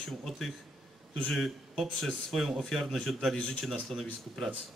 się o tych, którzy poprzez swoją ofiarność oddali życie na stanowisku pracy.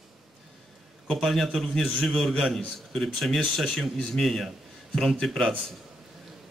Kopalnia to również żywy organizm, który przemieszcza się i zmienia fronty pracy.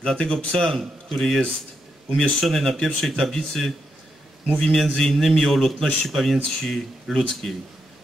Dlatego psalm, który jest umieszczony na pierwszej tablicy, mówi między innymi o lotności pamięci ludzkiej.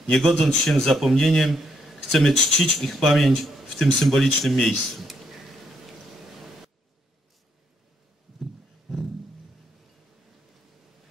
Nie godząc się zapomnieniem, chcemy czcić ich pamięć w tym symbolicznym miejscu.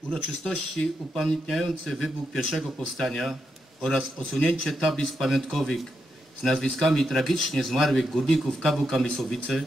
Uroczystości upamiętniające wybuch pierwszego powstania oraz osunięcie tablic pamiątkowych z nazwiskami tragicznie zmarłych górników Kawu Kamysłowice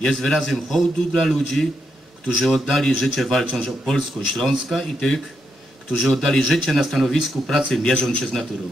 jest wyrazem hołdu dla ludzi, którzy oddali życie walcząc o Polską Śląska i tych, którzy oddali życie na stanowisku pracy mierząc się z naturą.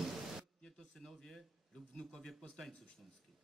Nie to synowie lub wnukowie powstańców śląskich.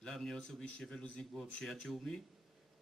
Dla mnie osobiście wielu z nich było przyjaciółmi,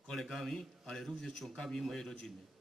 kolegami, ale również członkami mojej rodziny.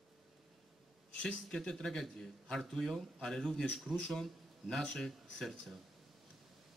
Wszystkie te tragedie hartują, ale również kruszą nasze serca.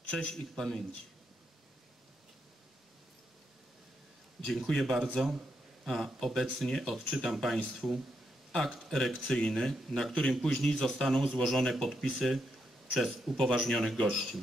Cześć ich pamięci. Dziękuję bardzo, a obecnie odczytam Państwu akt erekcyjny, na którym później zostaną złożone podpisy przez upoważnionych gości.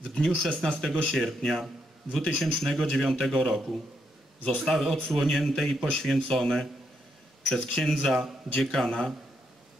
W dniu 16 sierpnia 2009 roku zostały odsłonięte i poświęcone przez księdza dziekana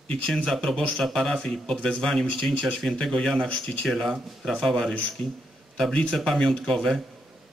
i księdza proboszcza parafii pod wezwaniem ścięcia świętego Jana Chrzciciela Rafała Ryszki tablice pamiątkowe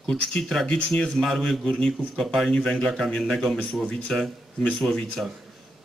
ku czci tragicznie zmarłych górników kopalni węgla kamiennego Mysłowice w Mysłowicach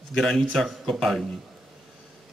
w granicach kopalni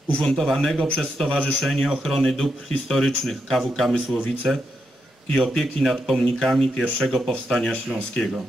ufundowanego przez Stowarzyszenie Ochrony Dóbr Historycznych KWK Mysłowice i opieki nad pomnikami pierwszego powstania śląskiego.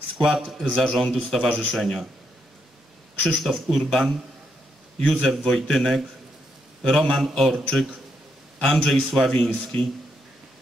Skład zarządu stowarzyszenia Krzysztof Urban, Józef Wojtynek, Roman Orczyk, Andrzej Sławiński,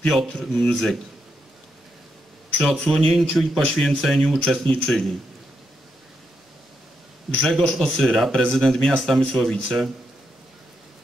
Piotr Mzyk. Przy odsłonięciu i poświęceniu uczestniczyli Grzegorz Osyra, prezydent miasta Mysłowice,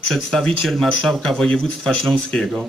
przedstawiciel marszałka województwa śląskiego,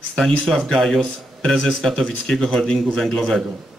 Stanisław Gajos, prezes Katowickiego Holdingu Węglowego.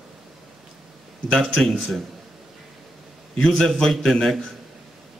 Darczyńcy Józef Wojtynek,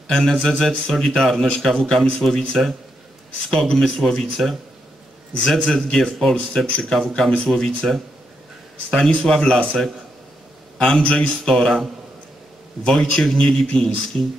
NZZ Solidarność KWK Mysłowice, SKOG Mysłowice, ZZG w Polsce przy KWK Mysłowice, Stanisław Lasek, Andrzej Stora, Wojciech Nielipiński,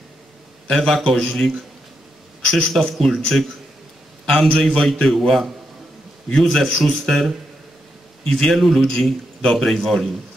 Ewa Koźlik, Krzysztof Kulczyk, Andrzej Wojtyła, Józef Szuster i wielu ludzi dobrej woli.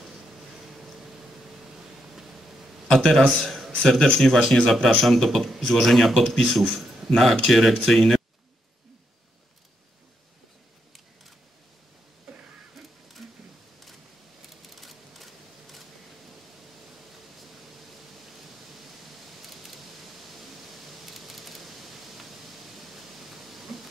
A teraz serdecznie właśnie zapraszam do pod złożenia podpisów na akcie erekcyjnym.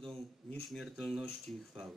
Nagrodą nieśmiertelności i chwały.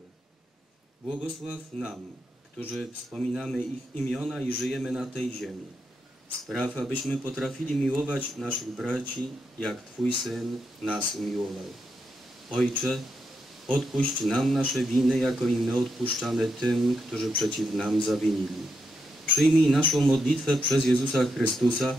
Błogosław nam, którzy wspominamy ich imiona i żyjemy na tej ziemi. Spraw, abyśmy potrafili miłować naszych braci, jak Twój Syn nas umiłował. Ojcze, odpuść nam nasze winy, jako i my odpuszczamy tym, którzy przeciw nam zawinili. Przyjmij naszą modlitwę przez Jezusa Chrystusa,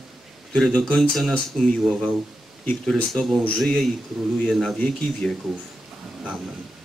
który do końca nas umiłował i który z Tobą żyje i króluje na wieki wieków. Amen.